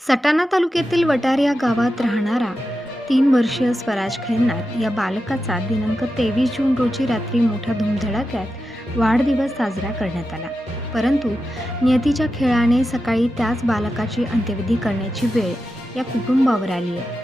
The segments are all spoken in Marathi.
सटाणा तालुक्यातील वटार या गावात राहणारा तीन वर्षीय स्वराज खैरनार या बालकाचा दिनांक तेवीस जून रोजी रात्री मोठ्या धुमधडाक्यात वाढदिवस साजरा करण्यात आला. परंतु नियतीच्या खेळाने सकाळी त्याच बालकाची अंत्यविधी करण्याची वेळ या कुटुंबावर आली आहे.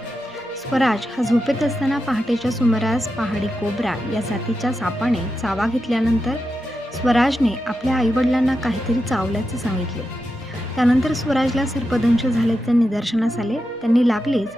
स्वराज हा झोपेत असताना पहाटेच्या सुमारास पहाडी कोबरा या जातीच्या सापाने चावा घेतल्यानंतर स्वराजने आपल्या आईवडिलांना काहीतरी चावल्याचे सांगितले. त्यानंतर स्वराजला सर्पदंश झाल्याचे निदर्शनास आले. त्यांनी लागलीच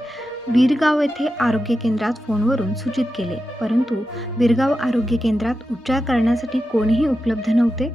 बिरगाव येथे आरोग्य केंद्रात फोनवरून सूचित केले. परंतु बिरगाव आरोग्य केंद्रात उपचार करण्यासाठी कोणीही उपलब्ध नव्हते.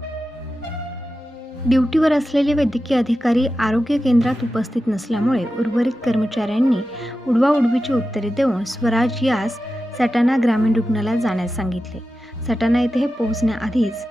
ड्युटीवर असलेले वैद्यकीय अधिकारी आरोग्य केंद्रात उपस्थित नसल्यामुळे उर्वरित कर्मचाऱ्यांनी उडवाउडवीची उत्तरे देऊन स्वराज यास सटाणा ग्रामीण रुग्णालयात जाण्यास सांगितले. सटाणा येथे पोहोचण्याआधीच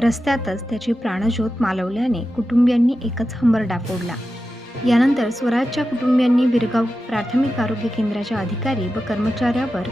रस्त्यातच त्याची प्राणज्योत मालवल्याने कुटुंबियांनी एकच हंबरडा फोडला. यानंतर स्वराजच्या कुटुंबियांनी बिरगाव प्राथमिक आरोग्य केंद्राच्या अधिकारी व कर्मचाऱ्यावर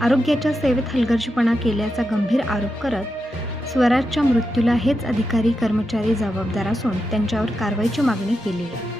आरोग्याच्या सेवेत हलगर्जीपणा केल्याचा गंभीर आरोप करत स्वराजच्या मृत्यूला हेच अधिकारी कर्मचारी जबाबदार असून त्यांच्यावर कारवाईची मागणी केली आहे.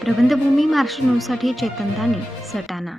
प्रबंधभूमी महाराष्ट्र न्यूजसाठी चेतन दाने सटाणा.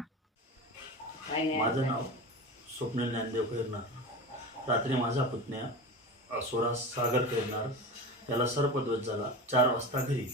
माझं नाव स्वप्न ज्ञानदेव रात्री माझा पुतण्या अ, स्वराज सागर करणार त्याला सर्पध्वज झाला चार वाजता घरी.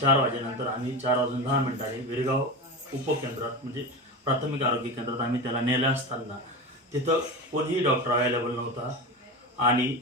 चार वाजेनंतर आम्ही चार वाजून दहा मिनिटांनी विरगाव उपकेंद्रात म्हणजे प्राथमिक आरोग्य केंद्रात आम्ही त्याला नेल्या असताना तिथं कोणीही डॉक्टर अवेलेबल नव्हता. आणि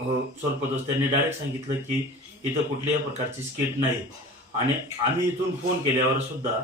हो, सर्पध्वज त्यांनी डायरेक्ट सांगितलं की इथं कुठल्याही प्रकारची स्किट नाही. आणि आम्ही इथून फोन केल्यावर सुद्धा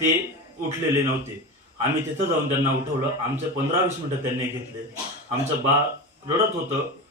ते उठलेले नव्हते. आम्ही तिथं जाऊन त्यांना उठवलं. आमचे पंधरा वीस मिनटं त्यांनी घेतले. आमचं बाळ रडत होतं.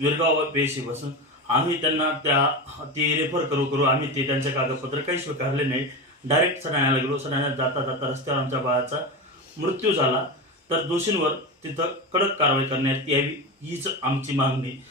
विरगाव पेशी बसून आम्ही त्यांना त्या ती रेफर करू करू. आम्ही ते त्यांचे कागदपत्र काही स्वीकारले नाही. डायरेक्ट सडाण्याला गेलो. सडाण्यात जाता जाता रस्त्यावर आमच्या बाळाचा मृत्यू झाला. तर दोषींवर तिथं कडक कारवाई करण्यात यावी हीच आमची मागणी.